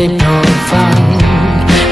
ได้โปรดฟัง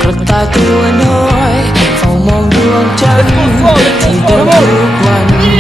กระตายตัวน้อยเฝ้ามองดวงจันทร์ที่เดินทุกวันเสี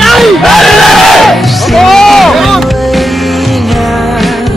ยงสวยงาม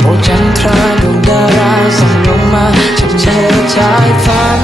โอจันทราดวงดาราส่องลงมาฉันเชิดชายฝัน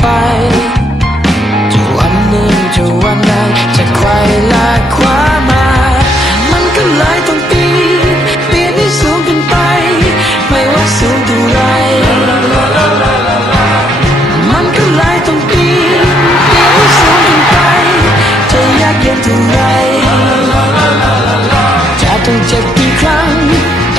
ไปจะวันหนึ่งจะวันใดจะใครลาดขวา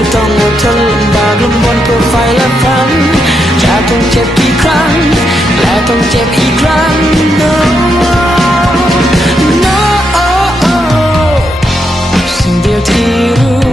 สิ่ต้องอดทนลำบากลำบนเพื่อไฟและฝันจะต้องเจ็บกี่ครั้ง และต้องเจ็บอีกครั้ง no no สิ่งเดียวที่รู้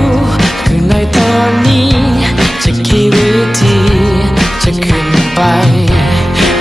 คือในตอนนี้จะกี่วิธีจะขึ้นไป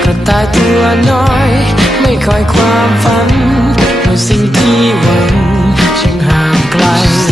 กระต่ายตัวน้อย ไม่คอยความฝันเมื่อสิ่งที่หวังช่างห่างไกลส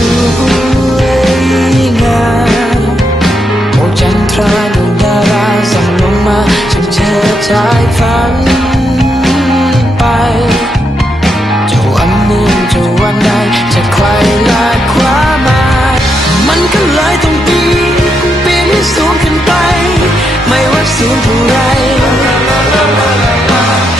สูงเท่าไร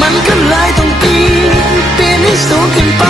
มันก็เลยต้องปีนปีนให้สูงขึ้นไป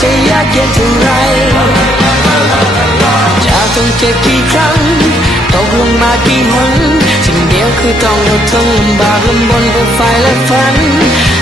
จะยากเย็นเท่าไรจะต้องเจ็บกี่ครั้งตกลงมากี่หนสิ่งเดียวคือต้องอดทนลำบากลำบนเพื่อไฟและฝัน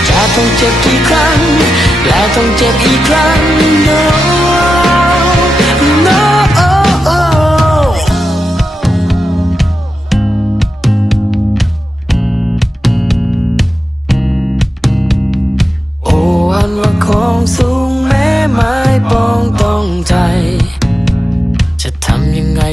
จะต้องเจ็บกี่ครั้ง และต้องเจ็บอีกครั้ง no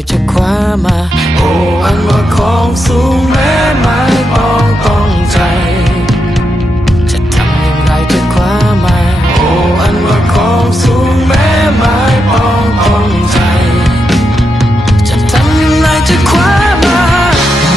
จะคว้ามา โอ้อันว่าของสูงแม้ไม้ปองต้องใจ จะทำยังไงจะคว้ามา โอ้อันว่าของสูงแม้ไม้ปองต้องใจ จะทำยังไงจะคว้ามา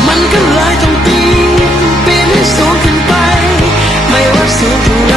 มันก็เลยต้องปีนปีนให้สูงขึ้นไป ไม่ว่าสูงเท่าไร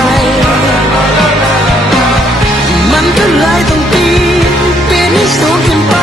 มันก็เลยต้องปีนปีนให้สูงขึ้นไป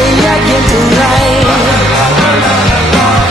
จะยากเย็นเท่าไร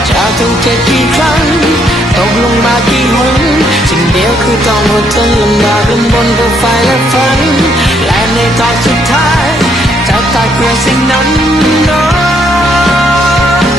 จะต้องเจ็บกี่ครั้งตกลงมากี่หนสิ่งเดียวคือต้องอดทนลำบากลำบนเพื่อไฟและฝัน และในตอนสุดท้ายจะตายเพื่อสิ่งนั้นนอะ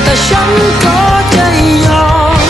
แต่ฉันก็จะยอม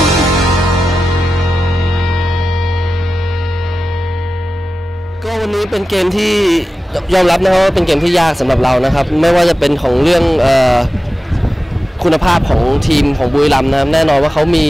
ก็วันนี้เป็นเกมที่ ยอมรับนะครับว่าเป็นเกมที่ยากสำหรับเรานะครับ ไม่ว่าจะเป็นของเรื่องออคุณภาพของทีมของบุรีรัมย์นะครับแน่นอนว่าเขามี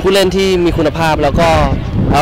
ผู้เล่นที่มีคุณภาพแล้วก็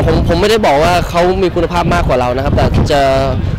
ผมผมไม่ได้บอกว่าเขามีคุณภาพมากกว่าเรานะครับ แต่จะ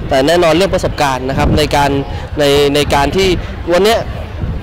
แต่แน่นอนเรื่องประสบการณ์นะครับในการในในการที่วันเนี้ย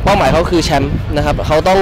เป้าหมายเขาคือแชมป์นะครับเขาต้อง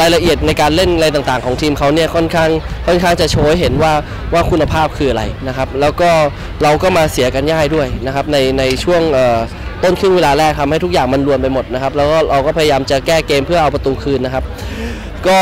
รายละเอียดในการเล่นอะไรต่างๆ ของทีมเขาเนี่ยค่อนข้างค่อนข้างจะโชว์ให้เห็นว่าว่าคุณภาพคืออะไรนะครับ แล้วก็เราก็มาเสียกันย่ายด้วยนะครับในในช่วงต้นครึ่งเวลาแรกทำให้ทุกอย่างมันรวนไปหมดนะครับแล้วก็เราก็พยายามจะแก้เกมเพื่อเอาประตูคืนนะครับ ก็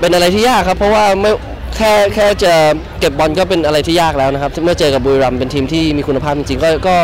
เป็นอะไรที่ยากครับ เพราะว่าไม่แค่แค่จะเก็บบอลก็เป็นอะไรที่ยากแล้วนะครับเมื่อเจอกับบุรีรัมเป็นทีมที่มีคุณภาพจริงๆก็ก็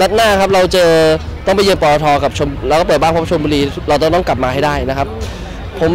นัดหน้าครับเราเจอต้องไปเยือนปตทกับชมแล้วก็เปิดบ้านพบชมบุรี เราต้องต้องกลับมาให้ได้นะครับ ผม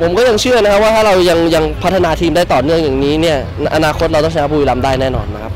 ผมก็ยังเชื่อนะครับว่าถ้าเรายังยังพัฒนาทีมได้ต่อเนื่องอย่างนี้เนี่ยอนาคตเราต้องชนะบุรีรัมย์ได้แน่นอนนะครับ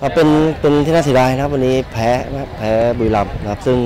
ก็เป็นเป็นที่น่าเสียดายนะครับวันนี้แพ้นะแพ้บุรีรัมย์นะครับ ซึ่ง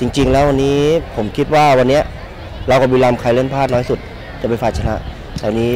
จริง ๆ แล้ววันนี้ผมคิดว่าวันเนี้ยเรากับบุรีรัมย์ใครเล่นพลาดน้อยสุด จะเป็นฝ่ายชนะแต่วันนี้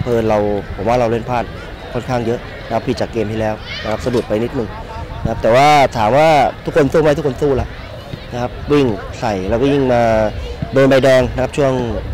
เพลินเราผมว่าเราเล่นพลาดค่อนข้างเยอะนะครับผิดจากเกมที่แล้วนะครับสะดุดไปนิดนึง นะครับแต่ว่าถามว่าทุกคนสู้ไหมทุกคนสู้ละนะครับวิ่งใส่แล้วก็ยิ่งมาโดนใบแดงนะครับช่วง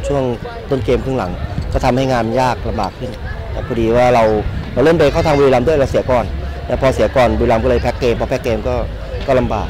ช่วงต้นเกมครึ่งหลัง ก็ทำให้งานยากลำบากขึ้นแต่พอดีว่าเราเราเริ่มเดินเข้าทางบุรีรัมย์ด้วยเราเสียก่อนแต่พอเสียก่อนบุรีรัมย์ก็เลยแพ็กเกมพอแพ็กเกมก็ก็ลำบาก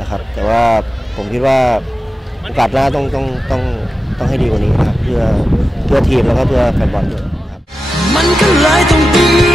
นะครับ แต่ว่าผมคิดว่าโอกาสหน้าต้องต้องต้องต้องให้ดีกว่านี้นะครับเพื่อเพื่อทีมแล้วก็เพื่อแฟนบอลด้วยครับมันก็เลยต้องปีน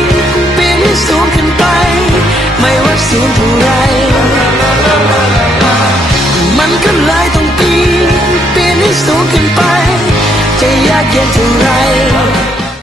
ปีนให้สูงขึ้นไป ไม่